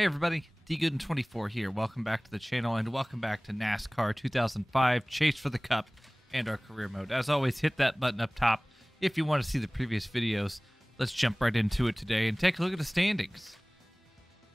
Hey everybody, DGoodin24 here. Welcome back to the channel and welcome back to NASCAR 2005 Chase for the Cup and our career mode. As always, hit that button up top if you want to see the previous videos. Let's jump right into it today and take a look at the standings.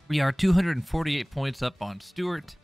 We are 248 points up on Stewart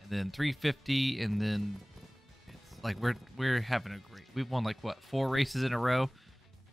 and then 350 and then it's like we're we're having a great. We've won like what, four races in a row.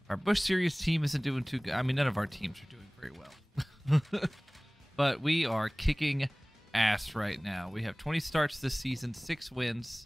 Our Busch Series team isn't doing too good. I mean, none of our teams are doing very well. but we are kicking ass right now. We have 20 starts this season, six wins,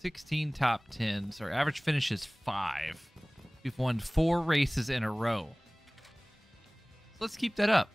16 top tens. Our average finish is five. We've won four races in a row. So let's keep that up.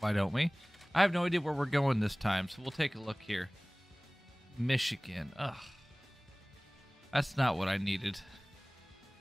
Why don't we? I have no idea where we're going this time, so we'll take a look here. Michigan. Ugh. That's not what I needed.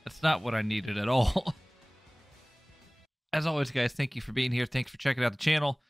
That's not what I needed at all. As always, guys, thank you for being here. Thanks for checking out the channel.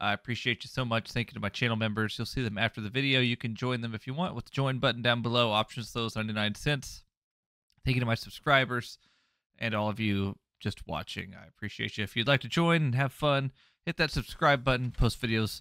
I appreciate you so much. Thank you to my channel members. You'll see them after the video. You can join them if you want with the join button down below. Options those 99 cents. Thank you to my subscribers and all of you just watching. I appreciate you. If you'd like to join and have fun, hit that subscribe button. Post videos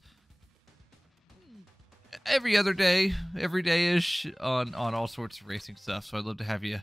every other day, every day ish on on all sorts of racing stuff. So I'd love to have you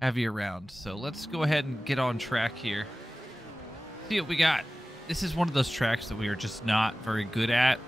have you around. So let's go ahead and get on track here. See what we got. This is one of those tracks that we are just not very good at.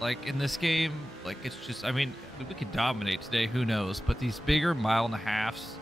Like in this game, like it's just I mean, we could dominate today, who knows, but these bigger mile and a halfs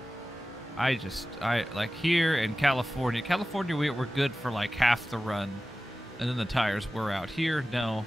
I just I like here in California. California we were good for like half the run and then the tires were out. Here, no.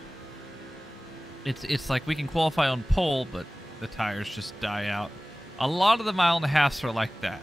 It's it's like we can qualify on pole, but the tires just die out. A lot of the mile and a halfs are like that.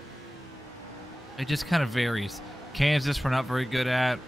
It just kind of varies. Kansas we're not very good at.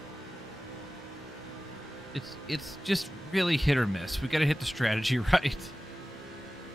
It's it's just really hit or miss. We got to hit the strategy right.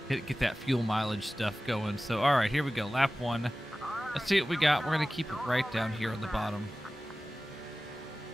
Hit, get that fuel mileage stuff going. So all right, here we go. Lap 1. Let's see what we got. We're going to keep it right down here on the bottom.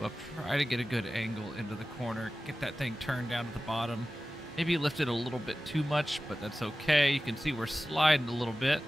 We'll try to get a good angle into the corner. Get that thing turned down to the bottom. Maybe lift it a little bit too much, but that's okay. You can see we're sliding a little bit.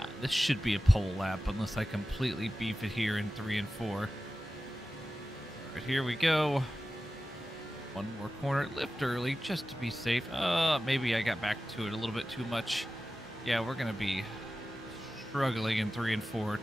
Uh, this should be a pole lap unless I completely beef it here in 3 and 4. Right, here we go. One more corner. Lift early just to be safe. Uh, maybe I got back to it a little bit too much. Yeah, we're going to be struggling in three and four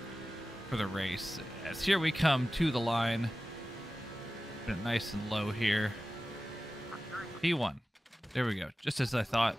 for the race. As here we come to the line. Been nice and low here. P1. There we go. Just as I thought.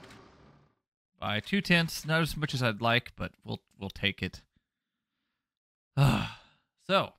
By two tenths, not as much as I'd like, but we'll we'll take it. so,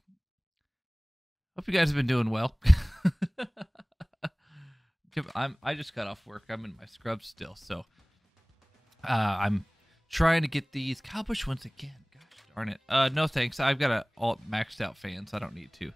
hope you guys have been doing well. I'm I just got off work. I'm in my scrubs still, so uh, I'm trying to get these Busch once again. Gosh darn it. Uh, no thanks. I've got a all maxed out fan, so I don't need to.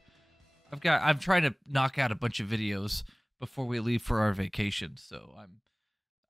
I've got. I'm trying to knock out a bunch of videos before we leave for our vacation. So I'm.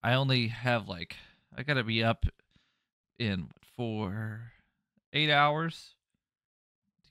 I only have like. I gotta be up in for eight hours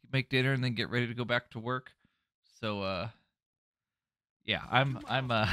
to make dinner and then get ready to go back to work. So uh. Yeah, I'm. I'm. Uh.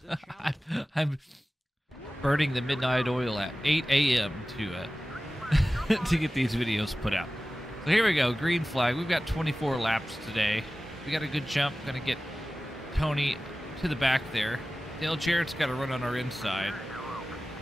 I'm, burning the midnight oil at 8 a.m. to uh, to get these videos put out. So here we go, green flag. We've got 24 laps today. We got a good jump. Gonna get Tony to the back there. Dale Jarrett's got to run on our inside,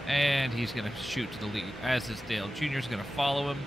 and he's gonna shoot to the lead. As is Dale Jr.'s gonna follow him.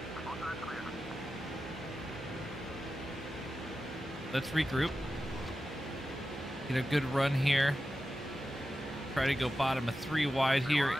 Let's regroup. Get a good run here. Try to go bottom of three wide here.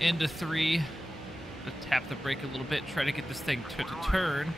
Into three. Tap the brake a little bit. Try to get this thing to, to turn.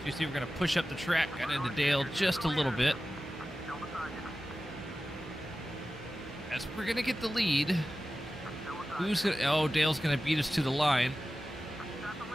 So you see we're going to push up the track. Got into Dale just a little bit. As we're going to get the lead. Who's going to... Oh, Dale's going to beat us to the line.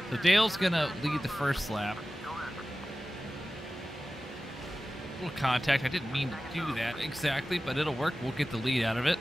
So Dale's going to lead the first lap. Little contact. I didn't mean to do that exactly, but it'll work. We'll get the lead out of it.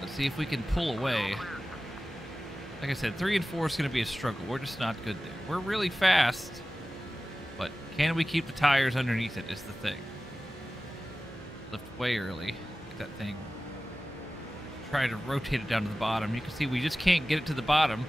Let's see if we can pull away. Like I said, 3 and 4 is going to be a struggle. We're just not good there. We're really fast, but can we keep the tires underneath it is the thing. Lift way early. Get that thing. Try to rotate it down to the bottom. You can see we just can't get it to the bottom.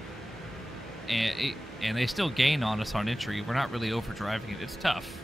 And, it, and they still gain on us on entry. We're not really overdriving it. It's tough.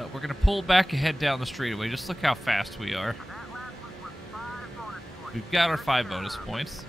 But we're going to pull back ahead down the straightaway. Just look how fast we are. We've got our five bonus points.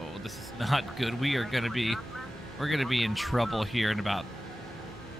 Oh, this is not good. We are going to be we're going to be in trouble here in about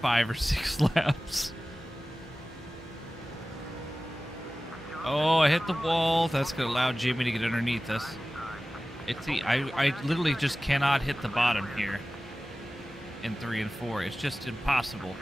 5 or 6 laps. Oh, I hit the wall. That's going to allow Jimmy to get underneath us. It's the I I literally just cannot hit the bottom here 3 and 4. It's just impossible.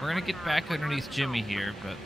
We're going to get back underneath Jimmy here, but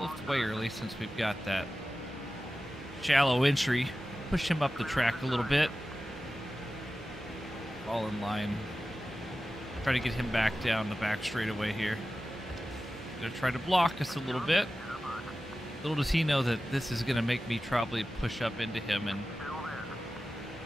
lift way early since we've got that shallow entry. Push him up the track a little bit. All in line. Try to get him back down the back straightaway here. Gonna try to block us a little bit. Little does he know that this is gonna make me probably push up into him and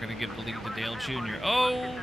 we're gonna give the lead to Dale Jr. Oh!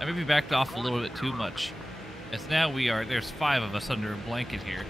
I maybe backed off a little bit too much. As now we are, there's five of us under a blanket here.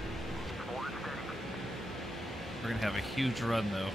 We're gonna have a huge run though.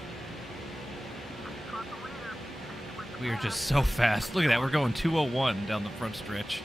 We are just so fast. Look at that. We're going 201 down the front stretch.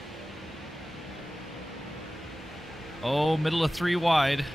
Oh, middle of three wide.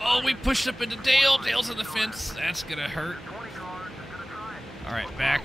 Oh, we pushed up into Dale. Dale's in the fence. That's going to hurt. All right, back.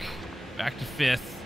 Back to fifth.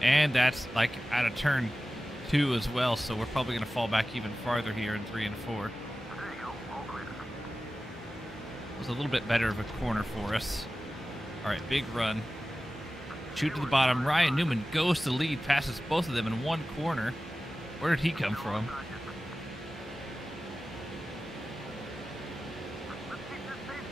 And that's like out of turn two as well, so we're probably going to fall back even farther here in three and four. It was a little bit better of a corner for us. All right, big run. Shoot to the bottom. Ryan Newman goes to lead, passes both of them in one corner. Where did he come from?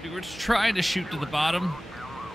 Stewart's trying to shoot to the bottom.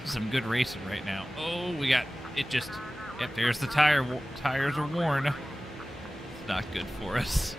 Some good racing right now. Oh, we got it just. Yep, there's the tire. Tires are worn. It's not good for us.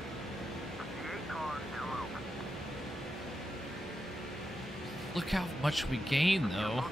Look how much we gain, though.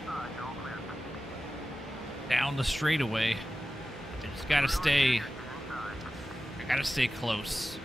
Down the straightaway. I just gotta stay... I gotta stay close.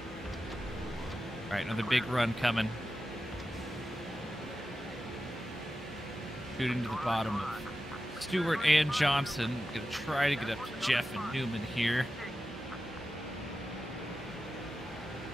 Alright, another big run coming. Shooting to the bottom of Stewart and Johnson. Gonna try to get up to Jeff and Newman here.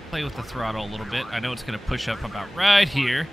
Play with the throttle a little bit. I know it's gonna push up about right here.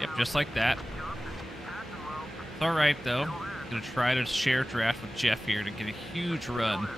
Yep, just like that. It's all right, though. Gonna try to share draft with Jeff here to get a huge run.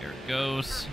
There it goes.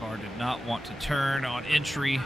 Car did not want to turn on entry.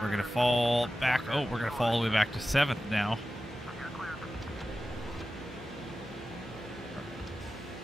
We're gonna fall back. Oh, we're gonna fall all the way back to seventh now.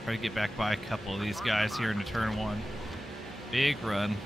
Try to get back by a couple of these guys here into turn one. Big run.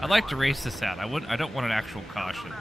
I'd like to race this out. I wouldn't. I don't want an actual caution.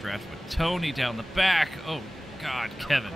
Draft with Tony down the back. Oh God, Kevin.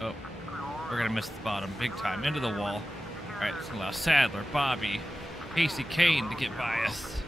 Oh, we're gonna miss the bottom big time into the wall. All right, let's allow Sadler, Bobby, Casey Kahne to get by us.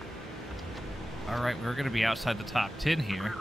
All right, we're gonna be outside the top 10 here.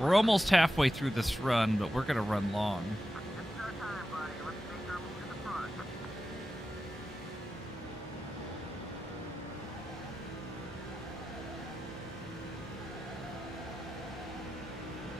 We're almost halfway through this run, but we're to run long.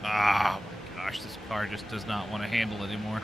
Ah, oh my gosh, this car just does not want to handle anymore.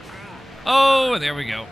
Oh, there we go.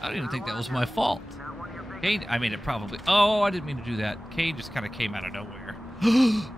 I don't even think that was my fault. Kahne, I mean, it probably. Oh, I didn't mean to do that. Kahne just kind of came out of nowhere.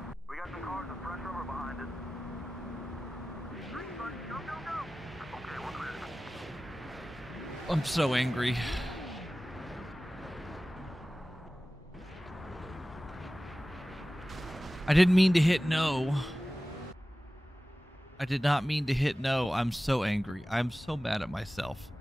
I'm so angry. I didn't mean to hit no. I did not mean to hit no. I'm so angry. I'm so mad at myself.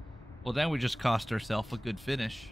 Well, then we just cost ourselves a good finish.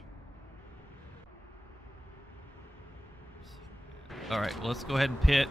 All right, well, let's go ahead and pit.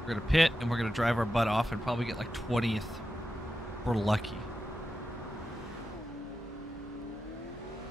We're going to pit, and we're going to drive our butt off and probably get like 20th. We're lucky.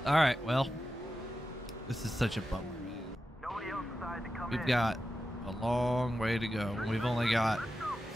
All right, well, this is such a bummer, man. We've got a long way to go. We've only got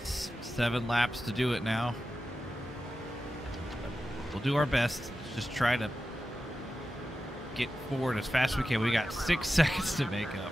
seven laps to do it now. We'll do our best. Just try to get forward as fast as we can. We got six seconds to make up.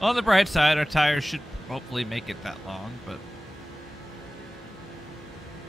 On the bright side, our tires should hopefully make it that long, but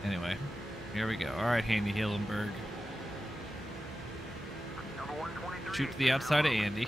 anyway, here we go. All right, Handy Hillenburg. Shoot to the outside of Andy.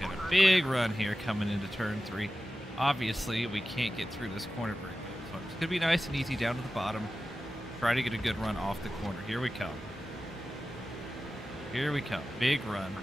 Got a big run here coming into turn three. Obviously, we can't get through this corner very good, it's gonna be nice and easy down to the bottom. Try to get a good run off the corner. Here we come. Here we come. Big run.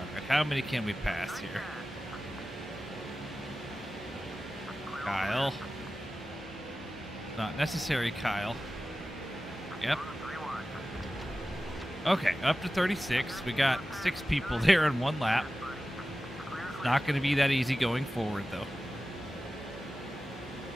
Alright, how many can we pass here? Kyle. Not necessary, Kyle. Yep. Okay, up to 36. We got six people there in one lap. It's Not going to be that easy going forward, though.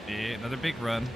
Yeah, another big run.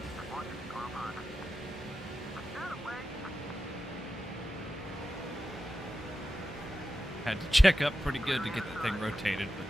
Had to check up pretty good to get that thing rotated, but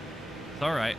it's all right.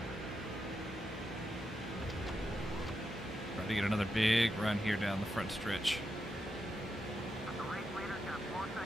Try to get another big run here down the front stretch.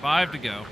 Five to go.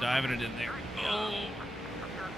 Diving it in there. Oh,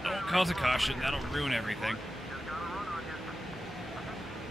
don't cause a caution. That'll ruin everything.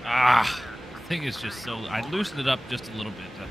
Ah, thing is just so. I loosened it up just a little bit to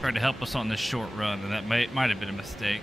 try to help us on this short run, and that might might have been a mistake.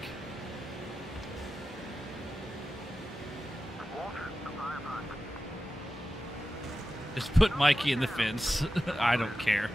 Just put Mikey in the fence. I don't care.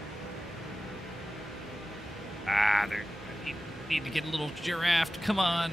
Ah, they need, need to get a little draft. Come on.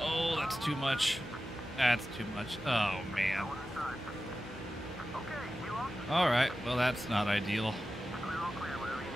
Oh, that's too much. That's too much. Oh, man. All right. Well, that's not ideal.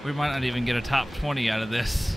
We might not even get a top 20 out of this.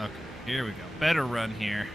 Okay, here we go. Better run here.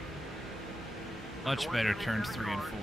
Much better turns three and four.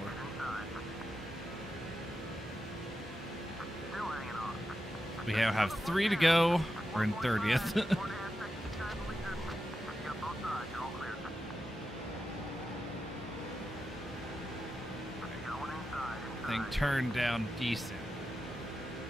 We now have three to go. We're in 30th. thing turned down decent.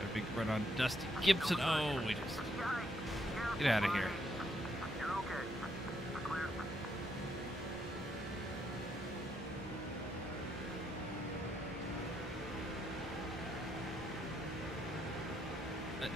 A big run on Dusty Gibson. Oh, we just get out of here.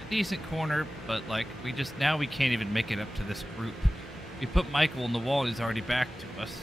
Decent corner, but like we just now we can't even make it up to this group. We put Michael in the wall, he's already back to us.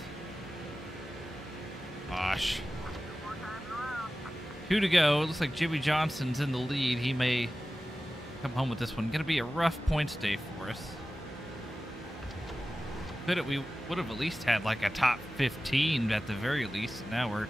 Gosh. Two to go. It looks like Jimmie Johnson's in the lead. He may come home with this one. To be a rough points day for us. Could it? We would have at least had like a top 15 at the very least. Now we're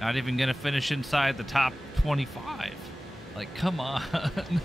not even to finish inside the top 25. Like, come on.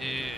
yeah.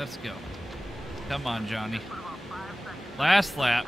Let's go. Come on, Johnny. Last lap.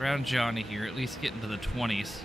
Around Johnny here, at least get into the 20s.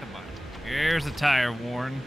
Come on. Here's a tire worn.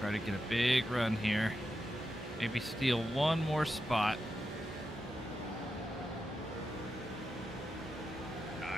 Try to get a big run here. Maybe steal one more spot.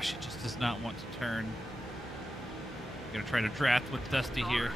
Gosh, it just does not want to turn. I'm Gonna try to draft with Dusty here.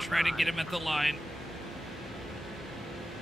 Try to get him at the line.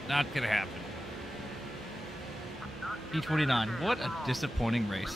Not gonna happen. P29. What a disappointing race.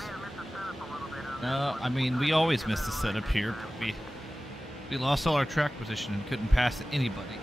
No, I mean we always miss the setup here. We we lost all our track position and couldn't pass anybody.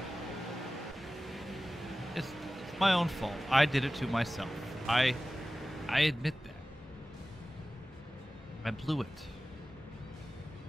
It's, it's my own fault. I did it to myself. I I admit that. I blew it.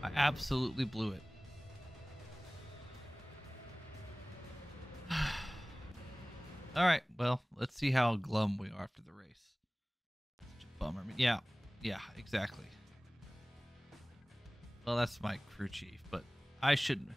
I absolutely blew it. All right, well, let's see how glum we are after the race. Bummer. Yeah, yeah, exactly. Well, that's my crew chief, but I shouldn't.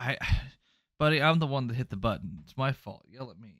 I, buddy, I'm the one that hit the button. It's my fault. Yell at me.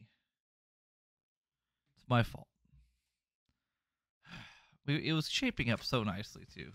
It's my fault. We, it was shaping up so nicely too.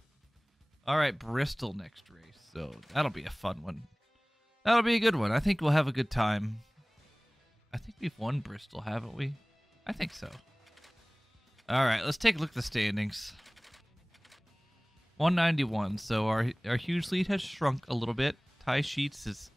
All right, Bristol next race, so that'll be a fun one. That'll be a good one. I think we'll have a good time. I think we've won Bristol, haven't we? I think so. All right, let's take a look at the standings. 191. So our our huge lead has shrunk a little bit. Ty Sheets is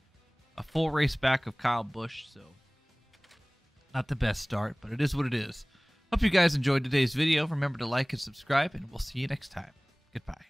a full race back of Kyle Busch, so not the best start, but it is what it is. Hope you guys enjoyed today's video. Remember to like and subscribe, and we'll see you next time. Goodbye.